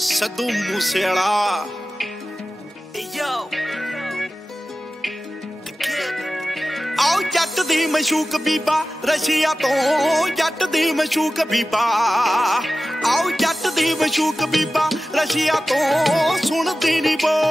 ਸੱਦੂ ਮੂਸੇ ਵਾਲਾ Yo. ਆਓ ਜੱਟ ਦੀ ਮਸ਼ੂਕ ਬੀਬਾ ਰਸ਼ੀਆ ਤੋਂ ਜੱਟ ਦੀ ਮਸ਼ੂਕ ਬੀਬਾ। ਆਓ ਜੱਟ ਦੀ ਮਸ਼ੂਕ ਬੀਬਾ ਰਸ਼ੀਆ ਤੋਂ ਸੁਣਦੀ ਨਹੀਂ ਬੋਲਦੀ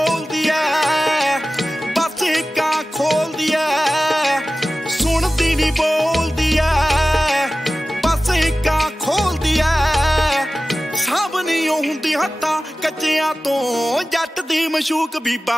ਹੱਥਾਂ ਕੱਚਿਆਂ ਤੋਂ ਜੱਟ ਦੀ ਮਸ਼ੂਕ ਬੀਬਾ।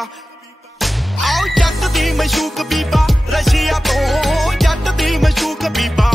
ਆਓ ਜੱਟ ਦੀ ਮਸ਼ੂਕ ਬੀਬਾ, ਰਸ਼ੀਆ ਤੋਂ ਜੱਟ ਦੀ ਮਸ਼ੂਕ ਬੀਬਾ।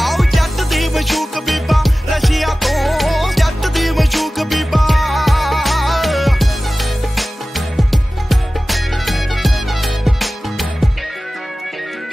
ਆਓ ਜੱਟ ਦੀ ਮਸ਼ੂਕ ਬੀਬਾ, ਰਸ਼ੀਆ ਤੋਂ ਜੱਟ ਦੀ ਮਸ਼ੂਕ ਬੀਬਾ।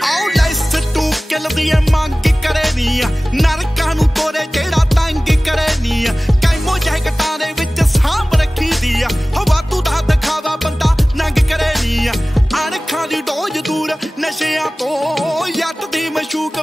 ਆਓ ਲੈਸ ਟੂ ਕਿਲ ਦੀ ਮੰਗ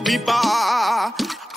ਬੀਬਾ।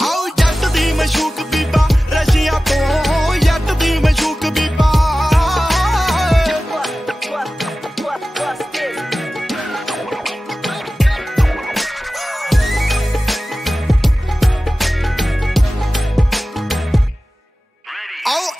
ਆਓ ਜੱਟ ਦੀ ਮਸ਼ੂਕ ਬੀਬਾ, ਰਸ਼ੀਆ ਤੋਂ ਜੱਟ ਦੀ ਮਸ਼ੂਕ ਬੀਬਾ।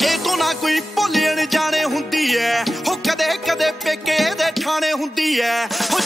ਇਹ ਤੋਂ ਨਾ ਕੋਈ ਭੁੱਲਣ ਜਾਣੇ ਹੁੰਦੀ ਐ। ਹੋ ਕਦੇ ਕਦੇ ਪੇਕੇ ਦੇ ਠਾਣੇ ਹੁੰਦੀ ਐ। ਹੋ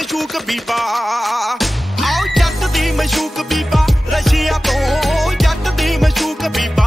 ਮਸ਼ੂਕ ਬੀਬਾ। ਆਓ ਜੱਟ ਦੀ ਮਸ਼ੂਕ ਬੀਬਾ, ਰਸ਼ੀਆ ਤੋਂ ਜੱਟ ਦੀ ਮਸ਼ੂਕ ਬੀਬਾ।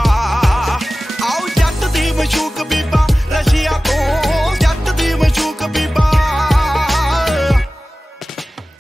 ਆਓ ਜੱਟ ਦੀ ਮਸ਼ੂਕ ਬੀਬਾ, ਰਸ਼ੀਆ ਤੋਂ ਜੱਟ ਦੀ ਮਸ਼ੂਕ ਬੀਬਾ।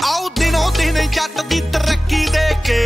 ਆਓ ਦਿਨੋ ਦਿਨ ਜੱਟ ਦੀ ਤਰੱਕੀ ਦੇ ਕੇ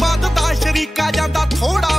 ਵੱਧਦਾ ਸ਼ਰੀਕਾ ਜਾਂਦਾ ਥੋੜਾ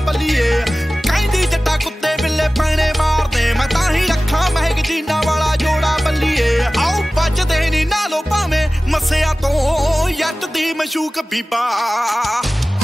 ਭਾਵੇਂ ਤੋਂ ਜੱਟ ਦੀ ਮਸ਼ੂਕ ਬੀਬਾ।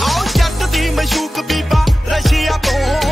ਆਓ ਜੱਟ ਦੀ ਮਸ਼ੂਕ ਬੀਬਾ ਰਸ਼ੀਆ ਤੋਂ।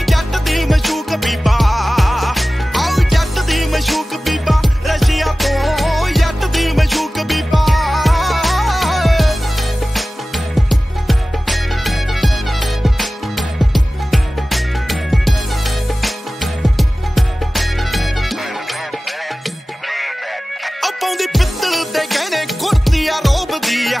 ਆ ਆ।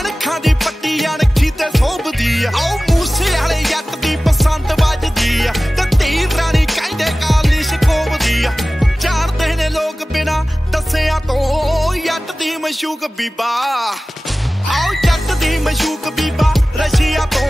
ਅਣਖਾਂ ਦੀ ਪੱਟੀ ਅਣਖੀ ਤੇ ਸੋਭਦੀ ਆ। ਆਓ ਮੂਸੇ ਵਾਲੇ ਜੱਟ ਦੀ ਪਸੰਦ ਵੱਜਦੀ ਆ। ਤੇ ਧੀ ਰਾਣੀ ਕਹਿੰਦੇ ਕਾਲੀ ਸ਼ਕੋਬਦੀ ਆ। ਜਾਣਦੇ ਨੇ ਲੋਕ ਬਿਨਾ ਦੱਸਿਆ ਤੋਂ ਜੱਟ ਦੀ ਮਸ਼ੂਕ ਬੀਬਾ। ਆਓ ਜੱਟ ਦੀ ਮਸ਼ੂਕ ਬੀਬਾ, ਰਸ਼ੀਆ ਤੋਂ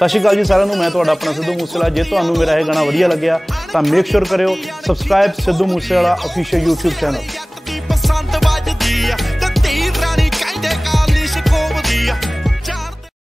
ਸਤਿ ਸ਼੍ਰੀ ਅਕਾਲ ਜੀ ਸਾਰਿਆਂ ਨੂੰ, ਮੈਂ ਤੁਹਾਡਾ ਆਪਣਾ ਸਿੱਧੂ ਮੂਸੇਵਾਲਾ। ਜੇ ਤੁਹਾਨੂੰ ਮੇਰਾ ਇਹ ਗਾਣਾ ਵਧੀਆ ਲੱਗਿਆ, ਤਾਂ ਮੇਕ ਸ਼ੋਰ ਕਰਿਓ subscribe Sidhu Moosewala official YouTube channel